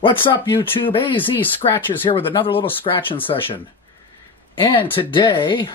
What's up, YouTube? AZ Scratchers here with another little scratching session. And today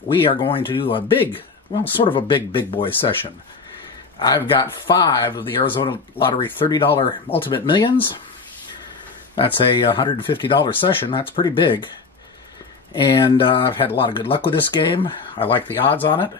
we are going to do a big, well, sort of a big, big boy session. I've got five of the Arizona Lottery $30 Ultimate Millions. That's a $150 session. That's pretty big. And uh, I've had a lot of good luck with this game. I like the odds on it.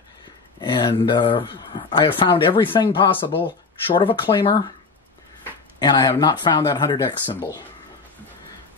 And uh, I have found everything possible short of a claimer and I have not found that 100x symbol.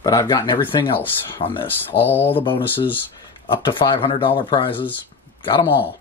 But I've gotten everything else on this. All the bonuses, up to $500 prizes, got them all.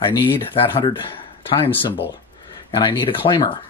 I need that 100 times symbol, and I need a claimer.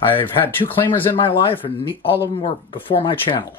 I've had two claimers in my life, and all of them were before my channel.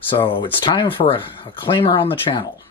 So it's time for a, a claimer on the channel.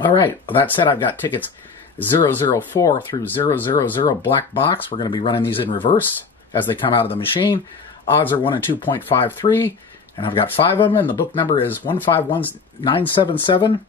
All right, that said, I've got tickets 004 through 000 black box. We're going to be running these in reverse as they come out of the machine. Odds are 1 and 2.53, and I've got five of them, and the book number is 151977.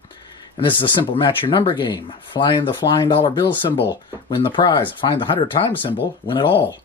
And this is a simple match your number game. Find the flying dollar bill symbol, win the prize. Find the 100 times symbol, win it all.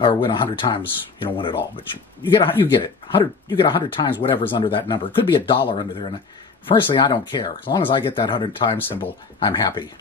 Or win 100 times, you don't win it all, but you, you get a, you get it. 100 you get 100 times whatever's under that number. It could be a dollar under there and firstly, I don't care. As long as I get that 100 times symbol, I'm happy.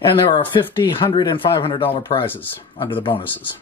And there are 50, 100 and 500 dollar prizes under the bonuses.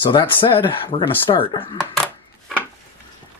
So that said, we're going to start.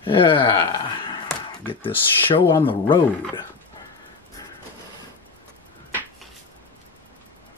Yeah. Get this show on the road.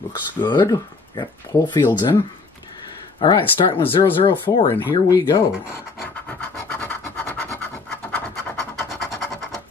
Looks good. Got whole fields in. All right, starting with 004, and here we go.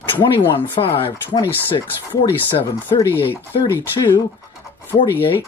21, 5, 26, 47, 38, 32, 48,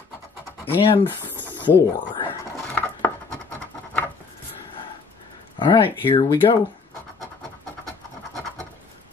and 4. All right, here we go.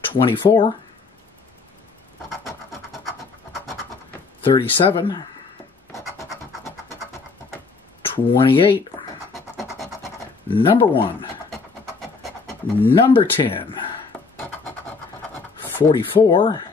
24, 37, 28, number 1, number 10, 44,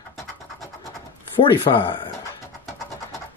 45,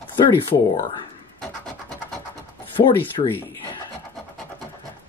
34, 43,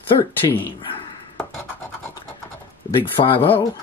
13, Big 5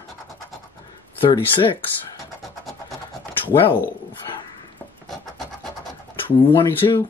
36, 12, 22,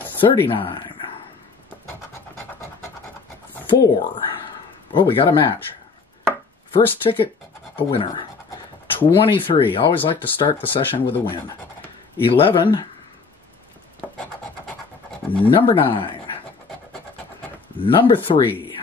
39, 4. Oh, we got a match. First ticket, a winner. 23. Always like to start the session with a win. 11. Number 9. Number 3.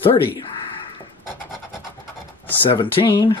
30, 17,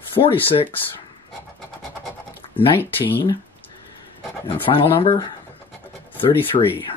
46, 19, and final number 33.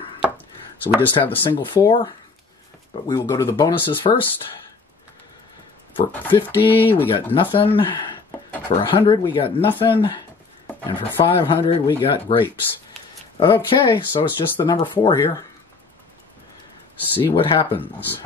So we just have the single four, but we will go to the bonuses first. For 50, we got nothing. For 100, we got nothing. And for 500, we got grapes. Okay, so it's just the number four here see what happens.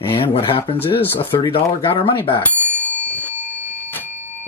And what happens is a $30 got our money back.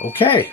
Okay.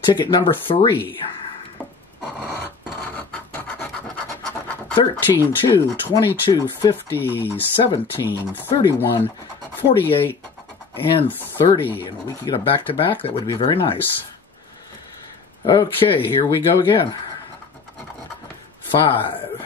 Ticket number three. 13, 2, 22, 50, 17, 31, 48, and 30. And we could get a back-to-back. -back. That would be very nice. Okay, here we go again. 5,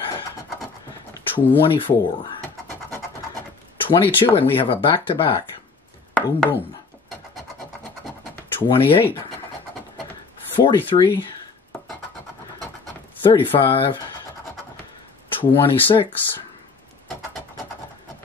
24, 22, and we have a back-to-back. -back. Boom, boom. 28, 43, 35, 26,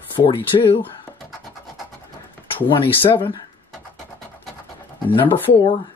42, 27, number 4,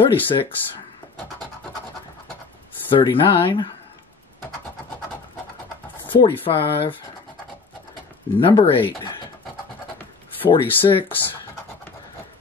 36, 39, 45, number 8, 46,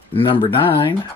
number 9,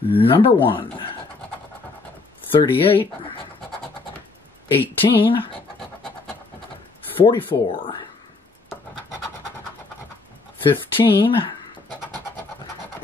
number 1, 38, 18, 44, 15,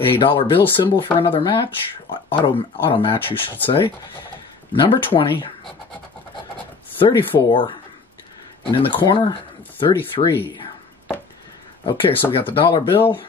A dollar bill symbol for another match. Auto, auto match, you should say. Number 20. 34. And in the corner, 33. Okay, so we got the dollar bill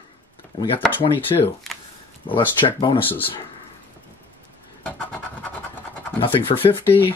and we got the 22. But let's check bonuses. Nothing for 50,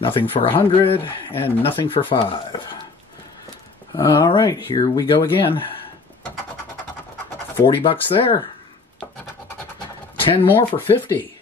nothing for 100, and nothing for 5. All right, here we go again. 40 bucks there. 10 more for 50.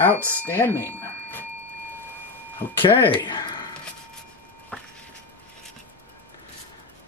Outstanding. Okay.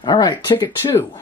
All right, ticket two.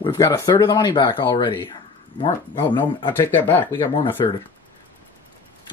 We've got a third of the money back already. More, oh no, I'll take that back. We got more than a third.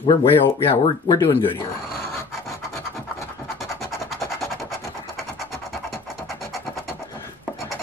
We're way, oh, yeah, we're we're doing good here.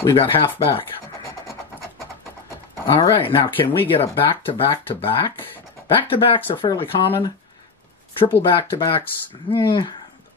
We've got half back. All right, now can we get a back to back to back? Back to backs are fairly common. Triple back to backs, eh,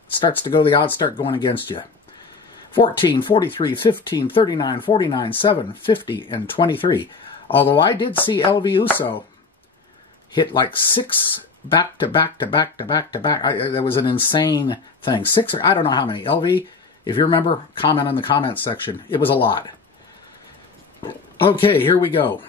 starts to go, the odds start going against you. 14, 43, 15, 39, 49, 7, 50, and 23. Although I did see LV Uso hit like six back to back to back to back to back. I, that was an insane thing. Six or I don't know how many. LV, if you remember, comment in the comments section. It was a lot. Okay, here we go.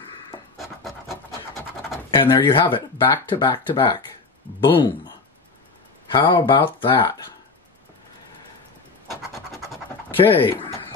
And there you have it. Back to back to back. Boom. How about that? Okay.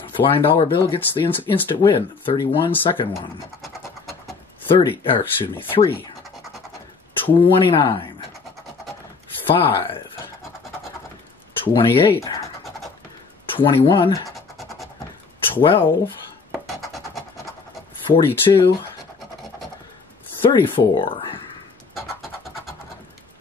Flying dollar bill gets the instant win. 31 second one. 30, or excuse me, 3, 29, 5, 28, 21, 12, 42, 34,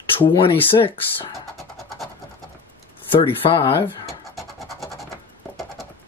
26, 35,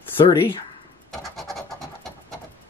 30,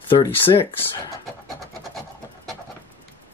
36,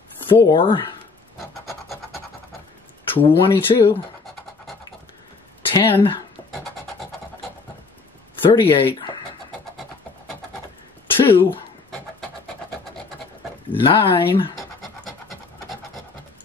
4, 22, 10, 38, 2, 9,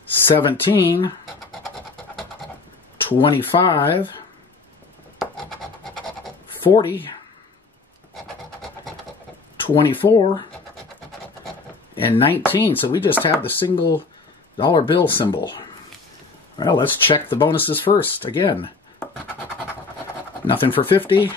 17, 25, 40, 24, and 19. So we just have the single dollar bill symbol. Well, let's check the bonuses first. Again, nothing for 50,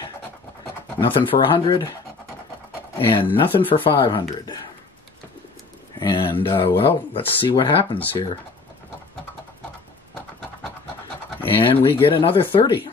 nothing for 100, and nothing for 500. And, uh, well, let's see what happens here. And we get another 30.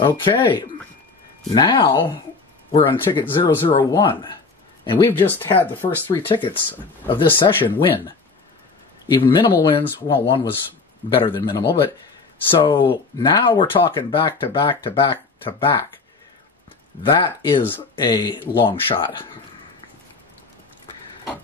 Okay, now we're on ticket 001. And we've just had the first three tickets of this session win. Even minimal wins, well, one was better than minimal, but so now we're talking back to back to back to back. That is a long shot.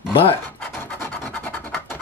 But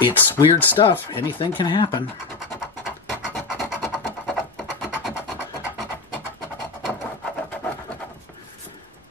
it's weird stuff. Anything can happen.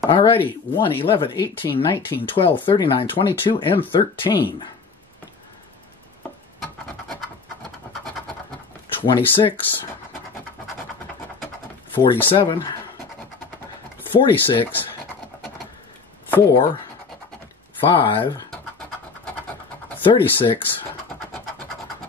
Alrighty, 1, 11, 18, 19, 12, 39, 22, and 13. 26, 47, 46, 4, 5, 36,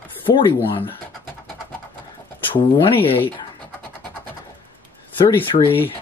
41, 28, 33,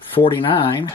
49,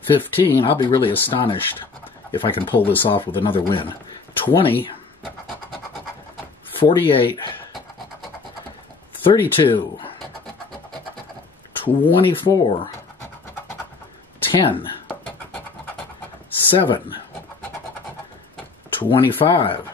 15. I'll be really astonished if I can pull this off with another win. 20, 48, 32, 24, 10, 7, 25,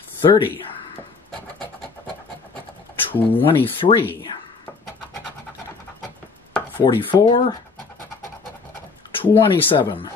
30, 23, 44, 27,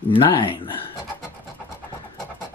9,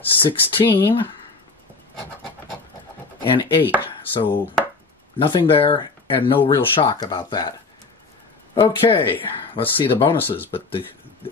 16, and 8. So nothing there and no real shock about that. Okay, let's see the bonuses, but the,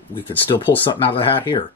we could still pull something out of the hat here.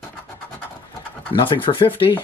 Nothing for 50,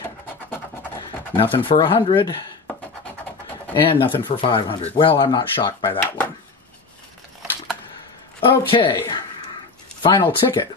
nothing for 100, and nothing for 500. Well, I'm not shocked by that one. Okay, final ticket.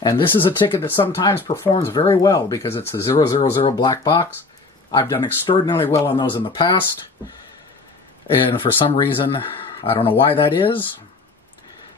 And this is a ticket that sometimes performs very well because it's a 000 black box. I've done extraordinarily well on those in the past. And for some reason, I don't know why that is,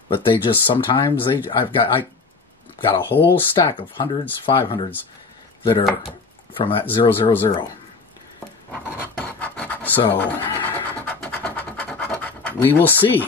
but they just sometimes they I've got I got a whole stack of hundreds, five hundreds that are from that zero zero zero. So we will see.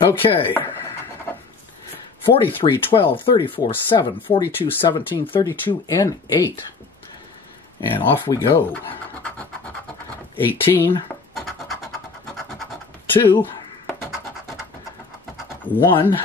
Okay. 43, 12, 34, 7, 42, 17, 32, and 8. And off we go. 18, 2, 1,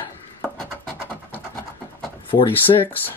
46,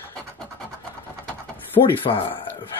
45,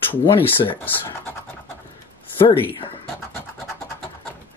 26, 30,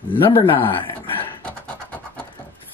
number 9,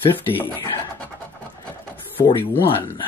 50, 41,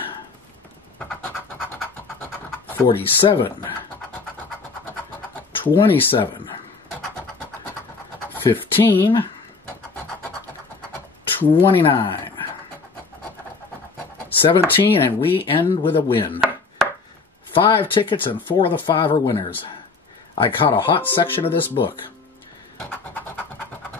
47, 27, 15, 29, 17, and we end with a win. Five tickets and four of the five are winners. I caught a hot section of this book.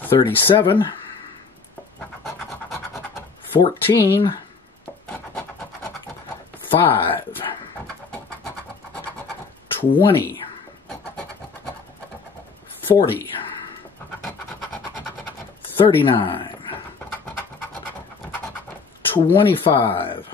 37, 14, 5, 20, 40, 39, 25,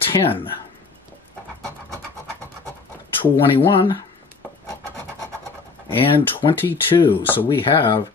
10, 21, and 22. So we have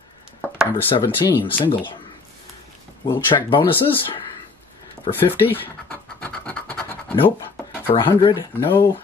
number 17, single. We'll check bonuses for 50. Nope. For 100, no.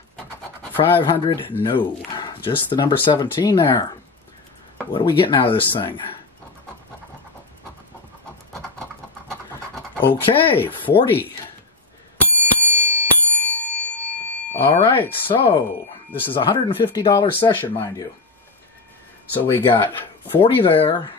500, no. Just the number 17 there. What are we getting out of this thing? Okay, 40. All right, so this is a $150 session, mind you. So we got 40 there.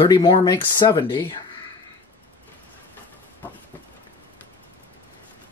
30 more makes 70.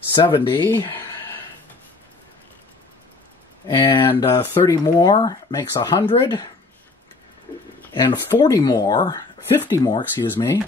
70. And uh, 30 more makes 100. And 40 more, 50 more, excuse me,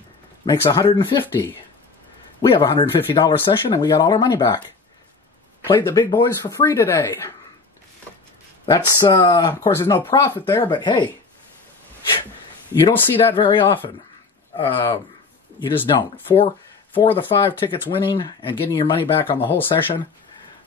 makes 150. We have a $150 session and we got all our money back. Played the big boys for free today. That's, uh, of course, there's no profit there, but hey, you don't see that very often. Uh, you just don't. Four, four of the five tickets winning and getting your money back on the whole session.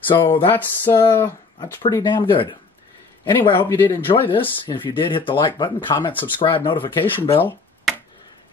So that's, uh, that's pretty damn good. Anyway, I hope you did enjoy this. If you did, hit the like button, comment, subscribe, notification bell.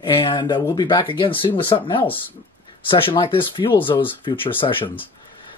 And uh, we'll be back again soon with something else. Session like this fuels those future sessions.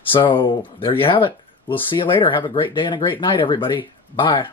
So there you have it. We'll see you later. Have a great day and a great night, everybody. Bye.